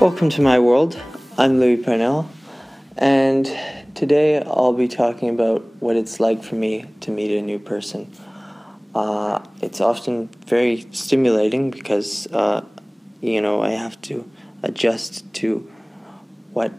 Welcome to my world. I'm Louis Parnell, and today I'll be talking about what it's like for me to meet a new person. Uh, it's often very stimulating because, uh, you know, I have to adjust to what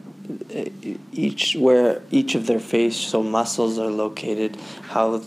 uh, each where each of their facial muscles are located, how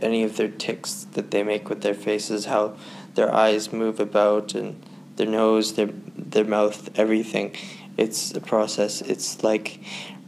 any of their ticks that they make with their faces, how their eyes move about, and their nose, their their mouth, everything. It's a process. It's like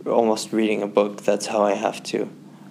almost reading a book. That's how I have to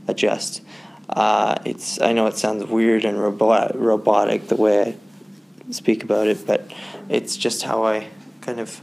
adjust. Uh, it's I know it sounds weird and robot, robotic the way I speak about it, but it's just how I kind of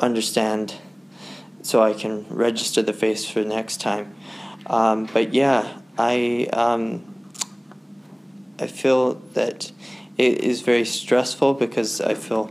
understand so I can register the face for next time. Um, but yeah, I um, I feel that it is very stressful because I feel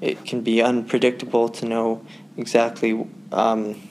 it can be unpredictable to know exactly um,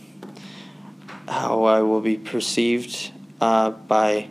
how I will be perceived uh, by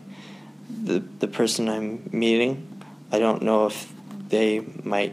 the the person I'm meeting. I don't know if they might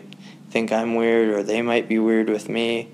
think I'm weird or they might be weird with me,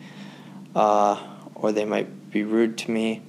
uh, or they might be rude to me.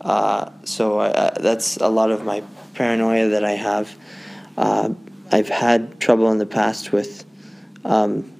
Uh, so I, that's a lot of my paranoia that I have. I've had trouble in the past with um,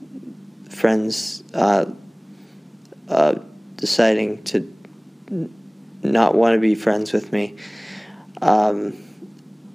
friends uh, uh, deciding to n- not want to be friends with me. Um,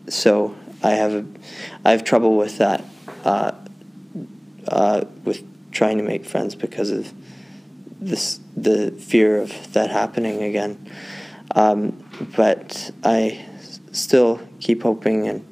so I have a, I have trouble with that, uh, uh, with trying to make friends because of this the fear of that happening again. Um, but I still keep hoping and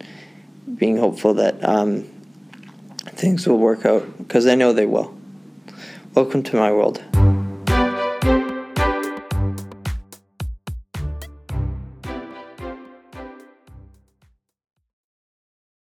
being hopeful that um, things will work out because I know they will. Welcome to my world.